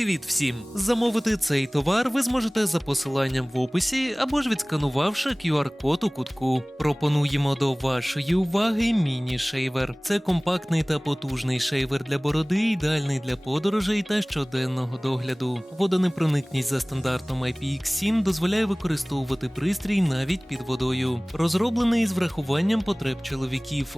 Привіт всім! Замовити цей товар ви зможете за посиланням в описі або ж відсканувавши QR-код у кутку. Пропонуємо до вашої уваги міні-шейвер. Це компактний та потужний шейвер для бороди, ідеальний для подорожей та щоденного догляду. Водонепроникність за стандартом IPX7 дозволяє використовувати пристрій навіть під водою. Розроблений з врахуванням потреб чоловіків,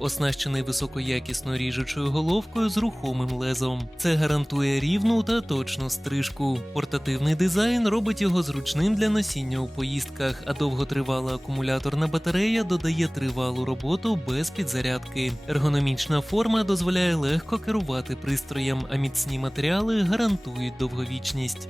оснащений високоякісною ріжучою головкою з рухомим лезом. Це гарантує рівну та точну стрижку. Портативний дизайн робить його зручним для носіння у поїздках, а довготривала акумуляторна батарея додає тривалу роботу без підзарядки. Ергономічна форма дозволяє легко керувати пристроєм, а міцні матеріали гарантують довговічність.